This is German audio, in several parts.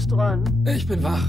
bist dran. Ich bin wach.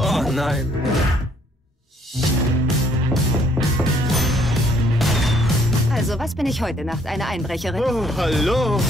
Oh nein. Also, was bin ich heute Nacht? Eine Einbrecherin? Oh, hallo.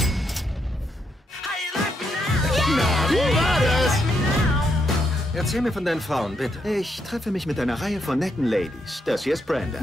Erzähl mir von deinen Frauen, bitte. Ich treffe mich mit einer Reihe von netten Ladies. Das hier ist Brenda.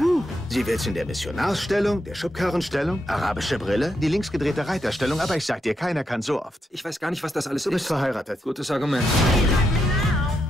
Sie will's in der Missionarsstellung, der Schubkarrenstellung, arabische Brille, die linksgedrehte Reiterstellung, aber ich sag dir, keiner kann so oft. Ich weiß gar nicht, was das alles Du bist ist. verheiratet. Gutes Argument.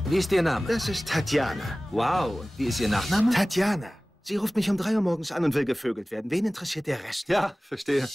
Wie ist Ihr Name? Das ist Tatjana. Wow. Wie ist Ihr Nachname? Tatjana. Sie ruft mich um drei Uhr morgens an und will gevögelt werden. Wen interessiert der Rest? Ja, verstehe.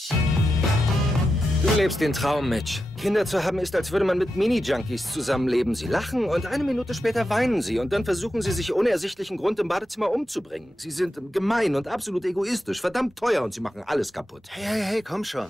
Du lebst den Traum, Mitch. Kinder zu haben ist, als würde man mit Mini-Junkies zusammenleben. Sie lachen und eine Minute später weinen sie und dann versuchen sie sich ohne ersichtlichen Grund im Badezimmer umzubringen. Sie sind gemein und absolut egoistisch, verdammt teuer und sie machen alles kaputt. Hey, hey, hey, komm schon.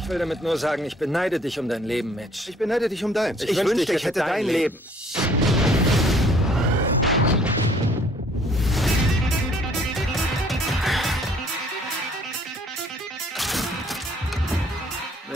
Ich will damit nur sagen, ich beneide dich um dein Leben, Mitch. Ich beneide dich um deins. Ich Ich, wünschte, ich hätte hätte dein dein Leben.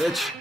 Mitch,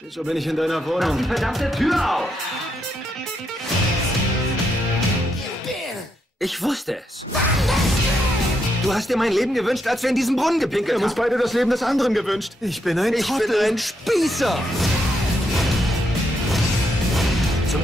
wieso bin ich in deiner Wohnung? Verdammte Tür auf! Ich wusste es. Du hast dir mein Leben gewünscht, als wir in diesem Brunnen gepinkelt Wir haben uns haben. beide das Leben des anderen gewünscht. Ich bin ein Ich Trottel. bin ein Spießer.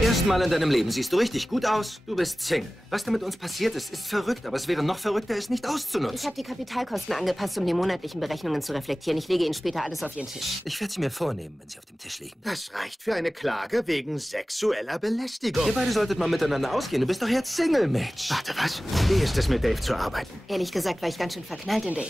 Ersten Mal in deinem Leben siehst du richtig gut aus. Du bist Single. Was da mit uns passiert ist, ist verrückt, aber es wäre noch verrückter, es nicht Ich auszunutzen. habe die Kapitalkosten angepasst, um die monatlichen Berechnungen zu reflektieren. Ich lege Ihnen später alles auf Ihren Tisch. Ich werde sie mir vornehmen, wenn sie auf dem Tisch liegen. Das reicht für eine Klage wegen sexueller Belästigung. Ihr beide solltet mal miteinander ausgehen. Du bist doch jetzt Single, Mitch. Warte, was? Wie ist es, mit Dave zu arbeiten? Ehrlich gesagt war ich ganz schön verknallt in Dave.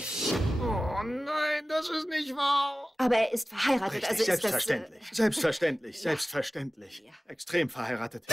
Oh nein, das ist nicht wahr. Aber er ist verheiratet, Richtig, also ist das... selbstverständlich. selbstverständlich, selbstverständlich. Extrem verheiratet.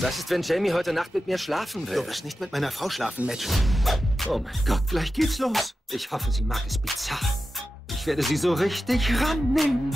Was ist, wenn Jamie heute Nacht mit mir schlafen will? Du wirst nicht mit meiner Frau schlafen, Mitch. Oh mein Gott, gleich geht's los. Ich hoffe, sie mag es bizarr. Ich werde sie so richtig rannehmen.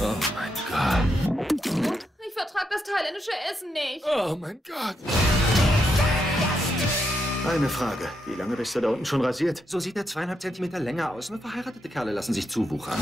Oh mein Gott. Ich vertrag das thailändische Essen nicht. Oh mein Gott. Eine Frage. Wie lange bist du da unten schon rasiert? So sieht er zweieinhalb Zentimeter länger aus. Nur verheiratete Kerle lassen sich zuwuchern.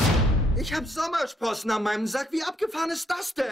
Ich hab Sommersprossen an meinem Sack. Wie abgefahren ist das denn?